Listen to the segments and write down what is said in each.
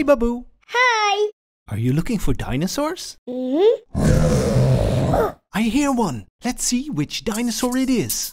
Hi, Baboo. Hi. Are you looking for dinosaurs? Mm-hmm. I hear one. Let's see which dinosaur it is.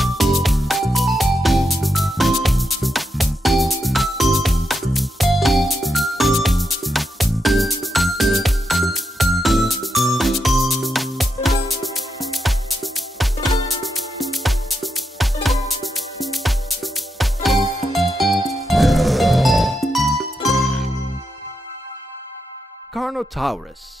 Taurus.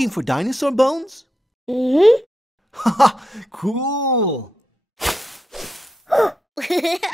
Digging for dinosaur bones? Mm-hmm. Haha, cool.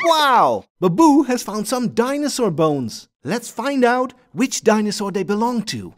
Wow! Baboo has found some dinosaur bones. Let's find out which dinosaur they belong to.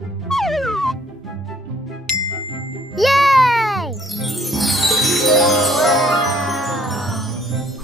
Yay!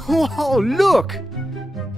Wow, look!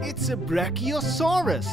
It's a Brachiosaurus.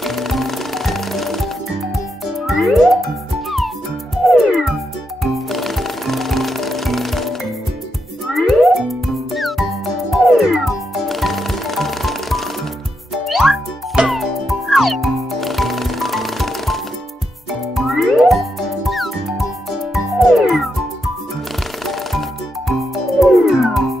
Hi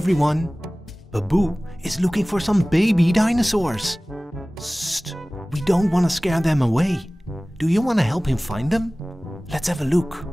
everyone. Baboo is looking for some baby dinosaurs. Sst, we don't want to scare them away. Do you want to help him find them? Let's have a look.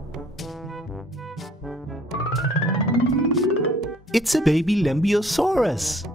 It's a baby Lambeosaurus.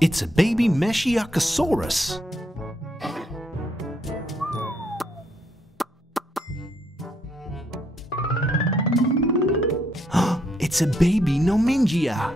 It's a baby Masiakasaurus. A baby Nomingia.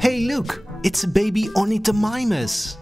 Hey, look! It's a baby Ornithomimus.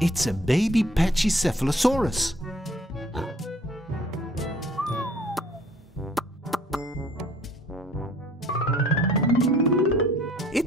It's a baby Pachycephalosaurus.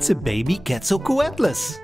It's a baby Quetzalcoatlus.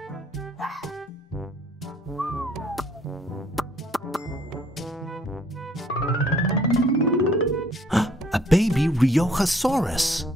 a baby Riojasaurus.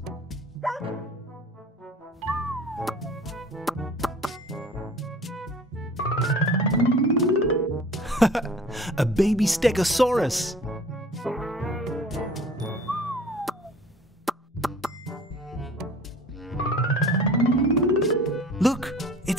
a baby Stegosaurus.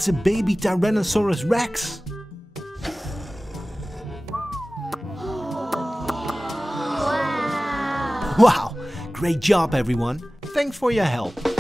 It's a baby Tyrannosaurus Rex. Wow, great job everyone. Thanks for your help.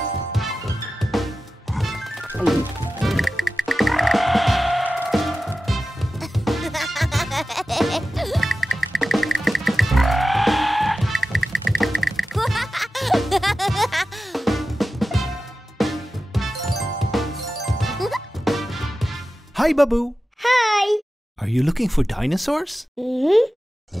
Hi, Baboo. Hi. Are you looking for dinosaurs? hmm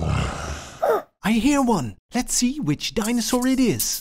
I hear one. Let's see which dinosaur it is.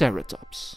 Zuniceratops.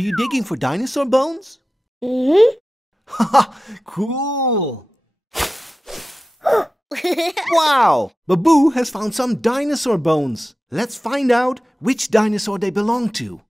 Are you digging for dinosaur bones? Mm-hmm. Haha, cool. Wow! Baboo has found some dinosaur bones. Let's find out which dinosaur they belong to.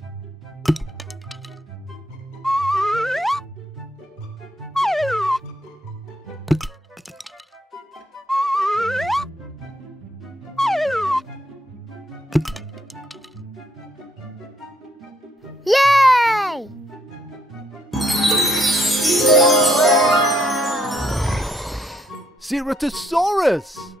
Ceratosaurus!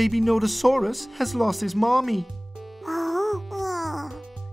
Baby Nodosaurus has lost his mommy.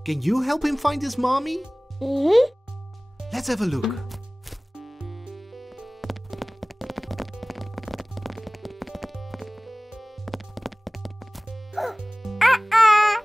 Can you help him find his mommy? Mm-hmm. Let's have a look.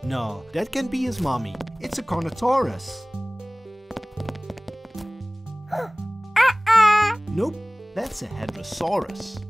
No, that can't be his mommy. It's a Carnotaurus. Nope, that's a Hadrosaurus.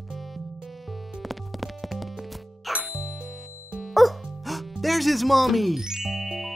There's his mommy!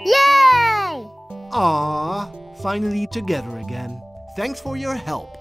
Yay! Ah, finally together again. Thanks for your help.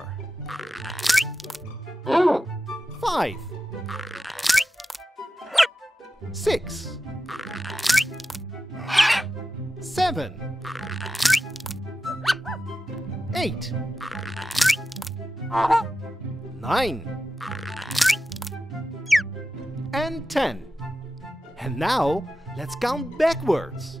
Let's count backwards.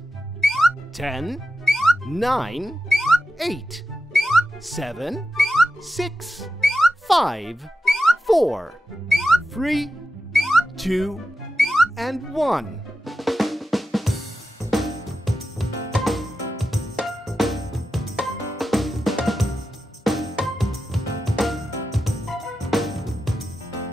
10, 9, 8, 7, 6, 5, 4, 3, 2, and 1.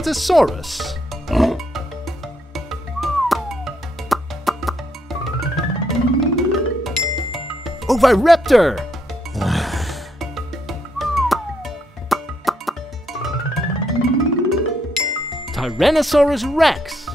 Brontosaurus. Oviraptor! Tyrannosaurus Rex!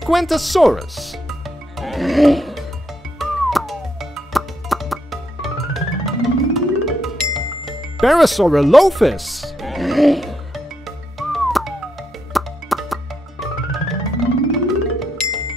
Quintosaurus! Parasaurolophus!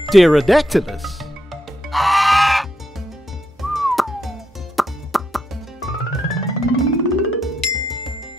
Pterodactylus!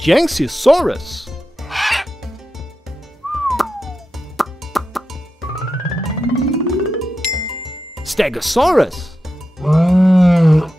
Jiangxisaurus! Stegosaurus! Mm.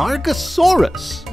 Amargasaurus!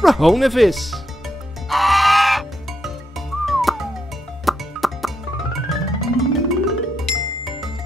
Rahonavis!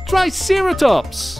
Triceratops!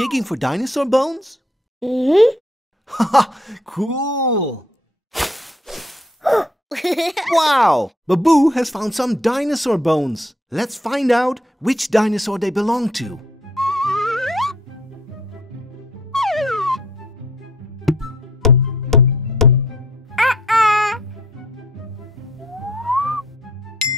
Digging for dinosaur bones? Mm-hmm. Haha, cool! wow! Baboo has found some dinosaur bones. Let's find out which dinosaur they belong to.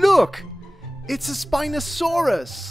Look! It's a Spinosaurus!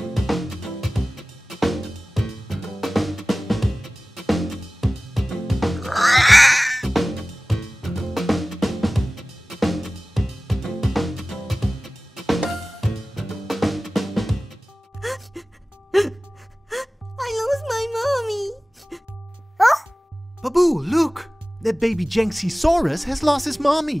That baby Jiangxisaurus has lost his mommy.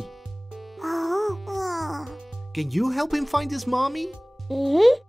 Can you help him find his mommy? Mm-hmm.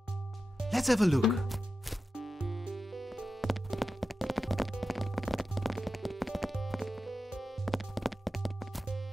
Let's have a look.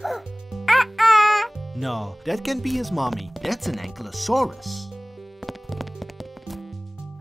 Uh-uh. No, that can't be his mommy. That's an Ankylosaurus.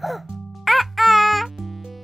Uh-uh.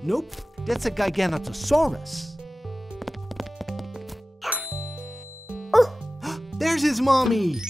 Nope, that's a Giganotosaurus. Mommy!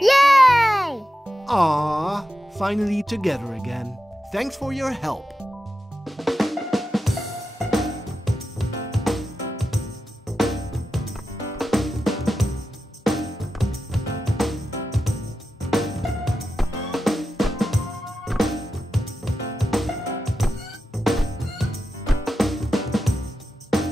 Yay! Aww, finally together again. Thanks for your help.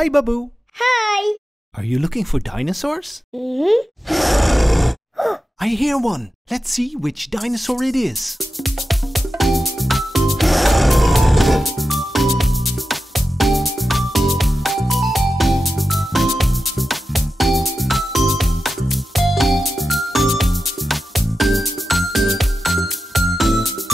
Hi, Baboo. Hi. Are you looking for dinosaurs? Mm-hmm. I hear one. Let's see which dinosaur it is.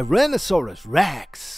Tyrannosaurus Rex.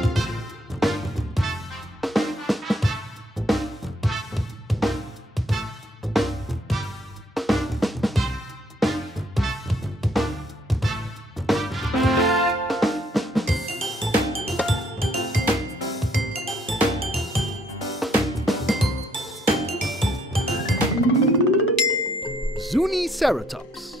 Zuniceratops.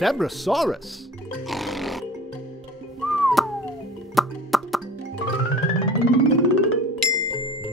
Fabrosaurus.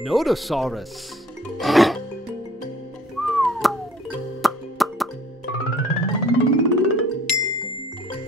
Nodosaurus.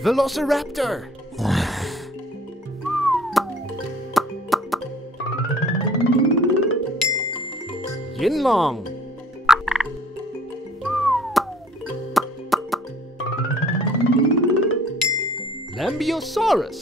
Velociraptor. song. Lambeosaurus.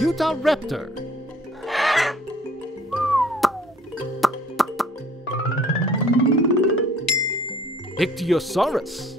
Utah Raptor. Ichthyosaurus.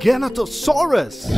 Giganotosaurus.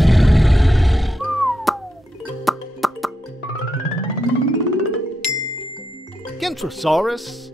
Gintrosaurus.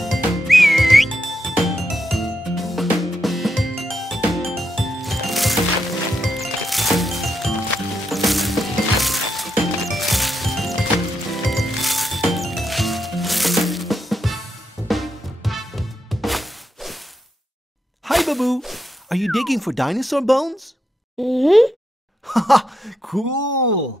Digging for dinosaur bones? Mm-hmm. Haha, cool.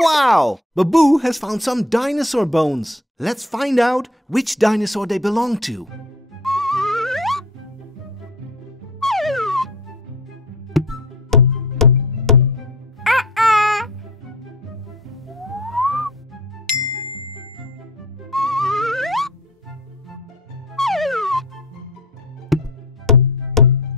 wow! Baboo has found some dinosaur bones. Let's find out which dinosaur they belong to.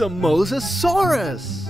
A Mosasaurus!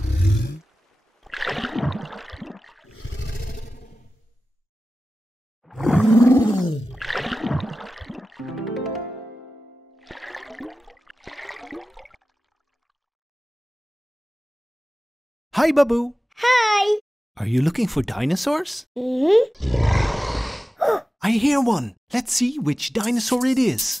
Hi, Baboo! Hi. Are you looking for dinosaurs? Mm-hmm. I hear one. Let's see which dinosaur it is.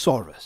Ankylosaurus.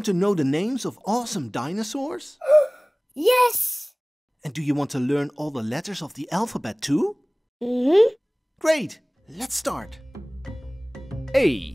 Want to know the names of awesome dinosaurs? Yes. And do you want to learn all the letters of the alphabet too? Mm-hmm. Great! Let's start. A.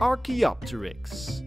Archaeopteryx.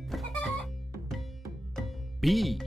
B.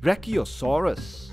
Brachiosaurus.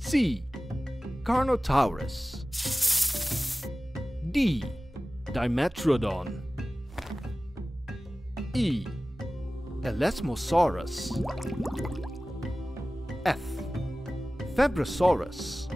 C. Carnotaurus. D. Dimetrodon. E. Elasmosaurus. F. Fabrosaurus.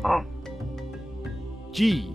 G.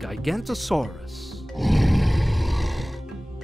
Gigantosaurus.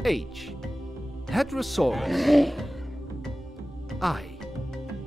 H. Hadrosaurus. I.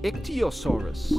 Ichthyosaurus.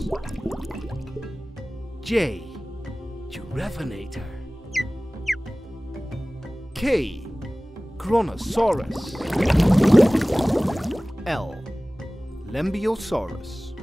J. Juravenator. K. Kronosaurus. L. Lambeosaurus.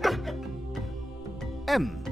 M.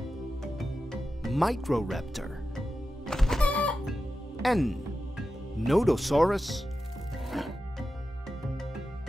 Microraptor. N. Nodosaurus.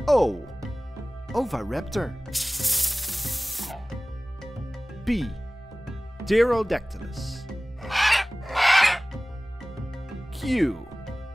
O. Oviraptor. P. Pterodactylus. Q.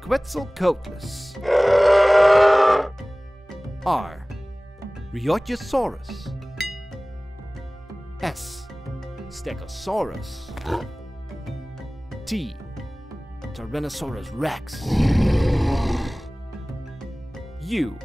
Quetzalcoatlus. R. Rhoetosaurus. S. Stegosaurus. T. Tyrannosaurus rex. U.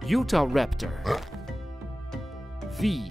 Utahraptor. V.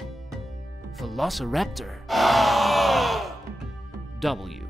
Velociraptor. W.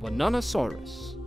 Bananasaurus.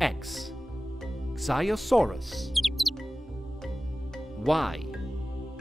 X. Xiaosaurus. Y.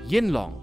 Yinlong.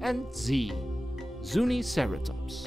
And Z. Zuniceratops.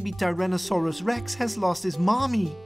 Baby Tyrannosaurus Rex has lost his mommy.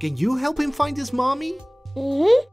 Can you help him find his mommy? Mm-hmm.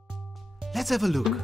Let's have a look.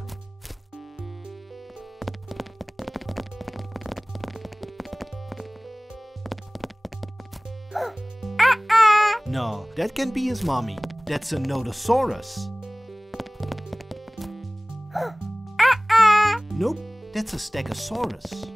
Uh-uh. No, that can't be his mommy. That's a Nodosaurus. Uh-uh. Nope, that's a Stegosaurus.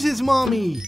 There's his mommy!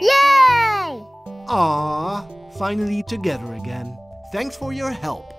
Yay! Ah, finally together again. Thanks for your help.